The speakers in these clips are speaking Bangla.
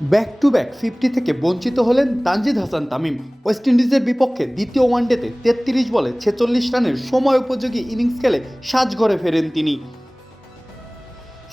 ব্যাক টু ব্যাক ফিফটি থেকে বঞ্চিত হলেন তানজিদ হাসান তামিম। ওয়েস্ট ইন্ডিজের বিপক্ষে দ্বিতীয় ওয়ানডেতে তেত্রিশ বলে ছেচল্লিশ রানের সময় উপযোগী ইনিংস খেলে সাজঘরে ফেরেন তিনি।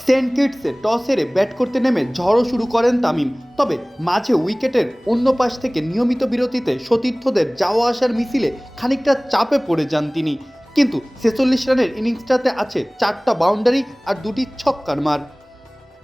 সেন্ট কিটসে টস হেরে ব্যাট করতে নেমে ঝড়ও শুরু করেন তামিম। তবে মাঝে উইকেটের অন্য পাশ থেকে নিয়মিত বিরতিতে সতীর্থদের যাওয়া আসার মিছিলে খানিকটা চাপে পড়ে যান তিনি। কিন্তু ছেচল্লিশ রানের ইনিংসটাতে আছে চারটা বাউন্ডারি আর দুটি ছক্কার মার।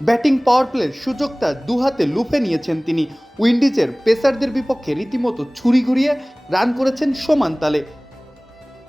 ব্যাটিং পাওয়ার প্লের সুযোগটা দুহাতে লুফে নিয়েছেন তিনি। উইন্ডিজের পেসারদের বিপক্ষে রীতিমতো ছুরি ঘুরিয়ে রান করেছেন সমান তালে।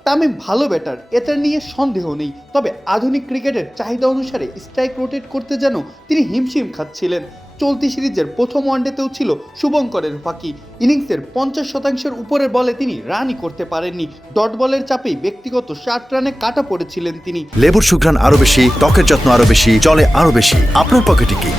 তামিম ভালো ব্যাটার, এটা নিয়ে সন্দেহ নেই। তবে আধুনিক ক্রিকেটের চাহিদা অনুসারে স্ট্রাইক রোটেট করতে যেন তিনি হিমশিম খাচ্ছিলেন। চলতি সিরিজের প্রথম ওয়ানডেতেও ছিল শুভঙ্করের ফাঁকি। ইনিংসের পঞ্চাশ শতাংশের উপরের বলে তিনি রানই করতে পারেননি। ডট বলের চাপেই ব্যক্তিগত ষাট রানে কাটা পড়েছিলেন তিনি। লেবুর সুঘ্রাণ আরও বেশি ত্বকের যত্ন আরও বেশি চলে আরও বেশি। আপনার পকেটে কি?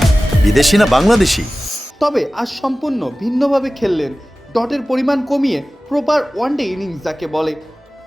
বিদেশি না বাংলাদেশি? তবে আজ সম্পূর্ণ ভিন্নভাবে খেললেন। ডটের পরিমাণ কমিয়ে প্রপার ওয়ানডে ইনিংস যাকে বলে।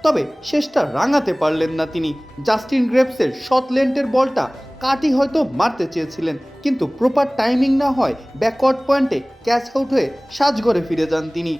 তবে শেষটা রাঙাতে পারলেন না তিনি। জাস্টিন গ্রেপসের শর্ট লেন্টের বলটা কাটি হয়তো মারতে চেয়েছিলেন, কিন্তু প্রপার টাইমিং না হয় ব্যাকওয়ার্ড পয়েন্টে ক্যাচ আউট হয়ে সাজঘরে ফিরে যান তিনি।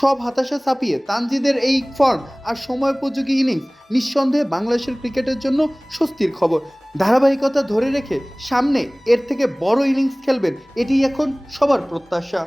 সব হতাশা ছাপিয়ে তানজিদের এই ফর্ম আর সময়োপযোগী ইনিংস নিঃসন্দেহে বাংলাদেশের ক্রিকেটের জন্য স্বস্তির খবর। ধারাবাহিকতা ধরে রেখে সামনে এর থেকে বড় ইনিংস খেলবেন, এটি এখন সবার প্রত্যাশা।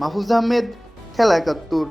মাহফুজ আহমেদ, খেলা একাত্তর।